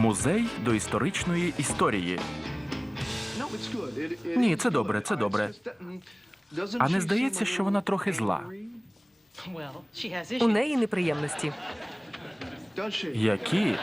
Музей доісторичної історії. Ні, це добре, це добре. А не здається, що вона трохи зла? У неї неприємності. Які?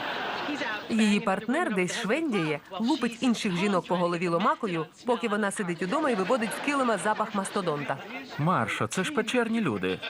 Її партнер десь швендяє, лупить інших жінок по голові ломакою, поки вона сидить удома і виводить з килима запах мастодонта. Марша, це ж печерні люди.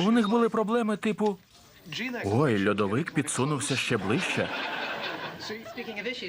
У них були проблеми типу. Ой, льодовик підсунувся ще ближче.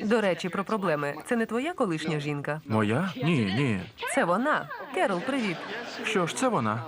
До речі, про проблеми. Це не твоя колишня жінка. Моя? Ні, ні. Це вона. Керол, привіт. Що ж, це вона.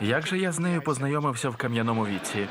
Як же я з нею познайомився в кам'яному віці?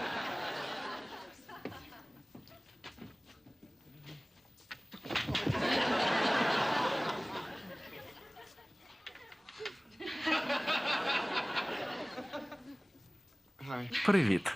Привіт.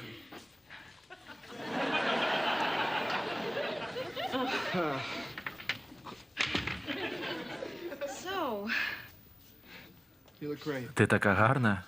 Ти така гарна,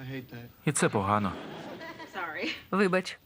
I hate that. і це погано. Вибач.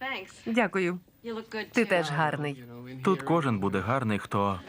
Дякую. You look good Ти теж гарний. Тут кожен буде гарний, хто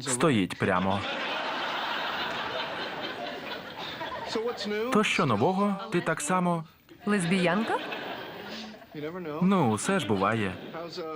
стоїть прямо. So what's new? То що нового? Ти так само. Лесбіянка? Ну, все ж буває.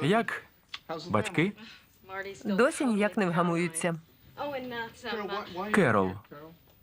Як батьки? Досі ніяк не вгамуються. Керол,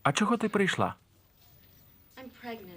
а чого ти прийшла?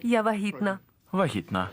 Я вагітна. Вагітна.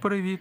Привіт.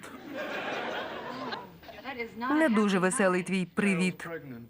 Не дуже веселий твій привіт.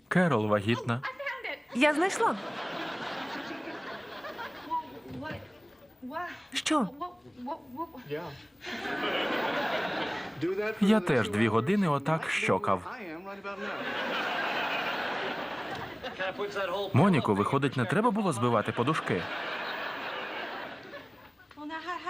Керол вагітна. Я знайшла. Що? Я теж дві години отак щокав. Моніку, виходить, не треба було збивати подушки.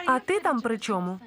А ти там при чому?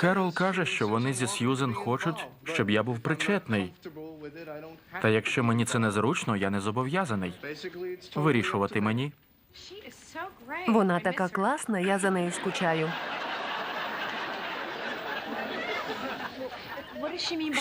Керол каже, що вони зі Сьюзен хочуть, щоб я був причетний. Та якщо мені це незручно, я не зобов'язаний вирішувати мені. Вона така класна, я за нею скучаю.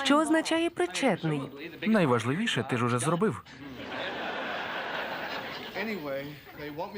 Що означає причетний? Найважливіше ти ж уже зробив.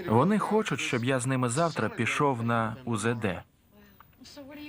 Вони хочуть, щоб я з ними завтра пішов на УЗД.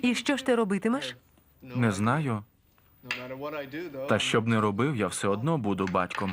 І що ж ти робитимеш? Не знаю. Та що б не робив, я все одно буду батьком.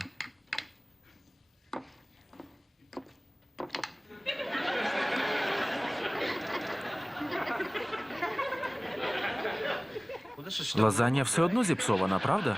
Лазанья все одно зіпсована, правда?